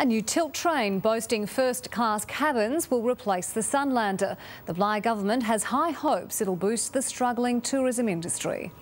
A new tilt train boasting first-class cabins will replace the Sunlander. The Bligh government has high hopes it'll boost the struggling tourism industry.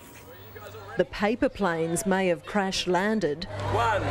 The paper planes may have crash landed. One,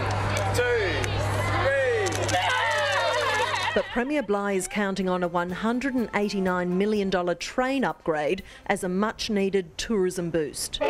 two, three. But Premier Bligh is counting on a $189 million train upgrade as a much needed tourism boost.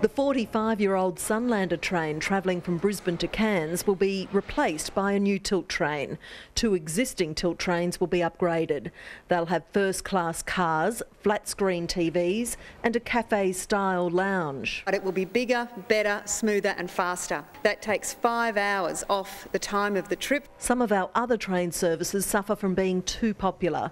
The 45 year old Sunlander train travelling from Brisbane to Cairns will be replaced by a new tilt train. Two existing tilt trains will be upgraded. They'll have first class cars, flat screen TVs, and a cafe style lounge. But it will be bigger, better, smoother, and faster. That takes five hours off the time of the trip. Some of our other train services suffer from being too popular,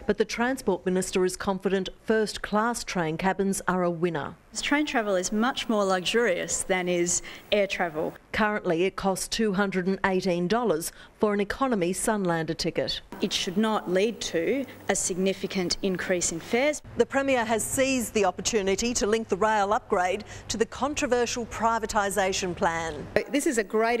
but the Transport Minister is confident first class train cabins are a winner. Train travel is much more luxurious than is air travel. Currently, it costs $218 for an economy Sunlander ticket. It should not lead to a significant increase in fares. The Premier has seized the opportunity to link the rail upgrade to the controversial privatisation plan. This is a great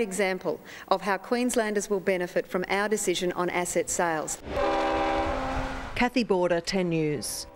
example of how Queenslanders will benefit from our decision on asset sales. Kathy Border, 10 News.